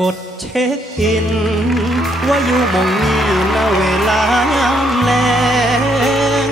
กดเช็คอิน ว่าอยู่หมองนี้ณเวลายามแลง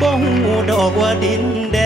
บ่หูดอกว่าดินแด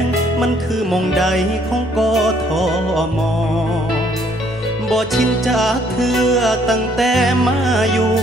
ง มันคือมองใดของกอทอมบ่ชินจากเธอตั้งแต่มาอยู่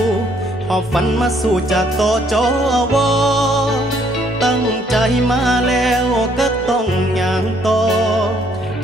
หอบฝันมาสู่จากต่อจอวอตั้งใจมาแล้วก็ต้องอย่างต่อ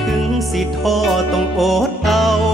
ถึงสิท้อต้องอดเอา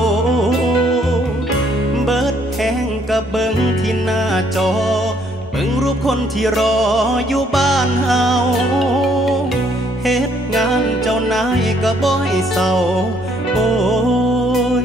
จอเบิงรูปคนที่รออยู่บ้านเฮาเฮ็ดงานเจ้านายก็บ่ให้เศร้าโอ้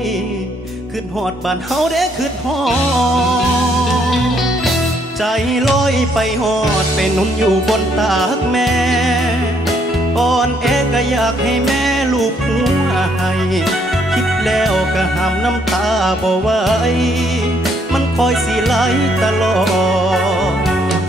ยขึ้นหอดบ้านเฮาเด้ขึ้นหอดใจลอยไปหอดไปหนุนอยู่บนตากแม่อ่อนแอก็อยากให้แม่ลูกหัวให้คิดแล้วก็ห้ามน้ำตาบ่ไหว คอยสิไหลตลอด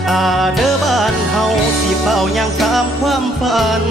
ถ้าเด้อบ้านเฮาสิเฝ้ายังตามความฝัน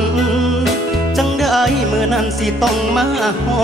จังได้เมื่อนั้นสิต้องมาหอ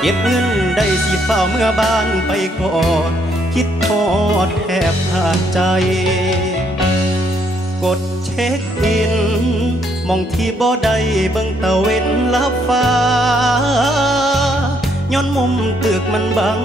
เก็บเงินได้สิเฝ้าเมื่อบ้านไปก่อนคิดทอดแทบขาดใจ กดเช็คอิน มองที่บ่ได้เบิ่งตะเวนลับฟ้า ย้อนมุมตึกมันบัง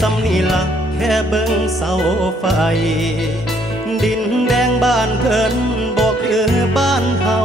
สำนีละแค่เบิ่งเสาไฟ ดินแดงบ้านเพิ่นบอกคือบ้านเฮา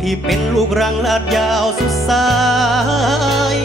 ที่เป็นลูกรังลาดยาวสุดสาย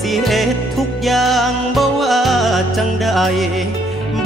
สิเหตุทุกอย่างบ่ว่าจังใด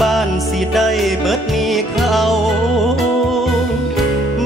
บ้านสิได้เบิดหนี้เขา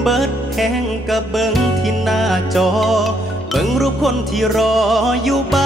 เบิดแข้งกับเบิงที่หน้าจอ เบิงรูปคนที่รออยู่บ้าน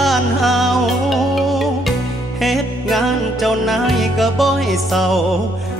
เจ้านายก็บ่ให้เศร้า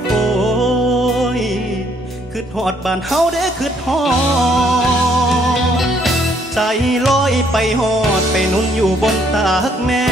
โอ้ยคือหอดบ้านเฮาเด้คือหอดใจลอยไปหอดไปนุ่นอยู่บนตากแม่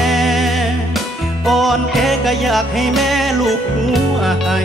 อ่อนแอก็อยากให้แม่ลูกหัวให้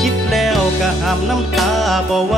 คิดแล้วก็ห้ามน้ำตาบ่ไหว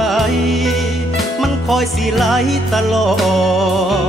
มันคอยสิไหลตลอ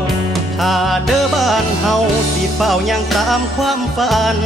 ดถ้าเด้อบ้านเฮาสิเฝ้ายังตามความฝัน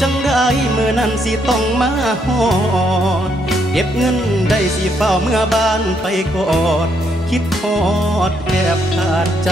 จังได้เมื่อนั้นสิต้องมาหอด เก็บเงินได้สิเฝ้าเมื่อบ้านไปกอด คิดทอดแอบขาดใจ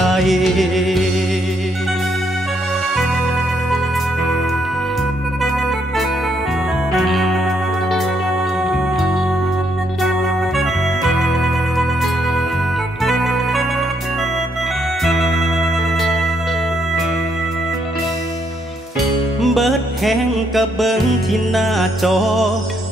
ดแห้งกับเบิงที่หน้าจอ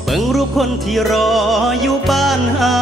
เบิงรูปคนที่รออยู่บ้านเฮา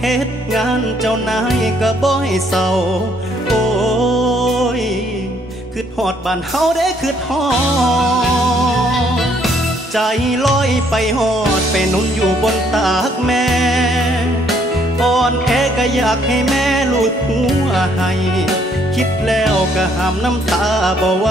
เฮ็ดงานเจ้านายก็บ่ให้เศร้า โอ้ยคือหอดบ้านเฮาเด้คือหอดใจลอยไปหอดไปนุ่นอยู่บนตากแม่อ่อนแอก็อยากให้แม่ลูกหัวให้ คิดแล้วก็ห้ามน้ำตาบ่ไหว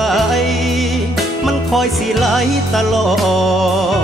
มันคอยสิไหลตลอ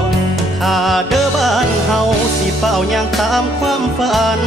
ดถ้าเด้อบ้านเฮาสิเฝ้าอย่างตามความฝัน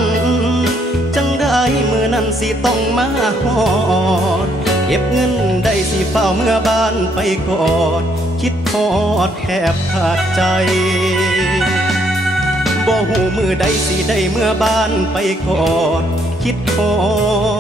จังได้มือนั้นสิต้องมาหอด เก็บเงินได้สิเฝ้าเมื่อบ้านไปกอด คิดทอดแทบขาดใจบ่หูมือใดสิได้เมื่อบ้านไปกอด คิดทอ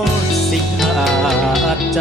ด สิขาดใจ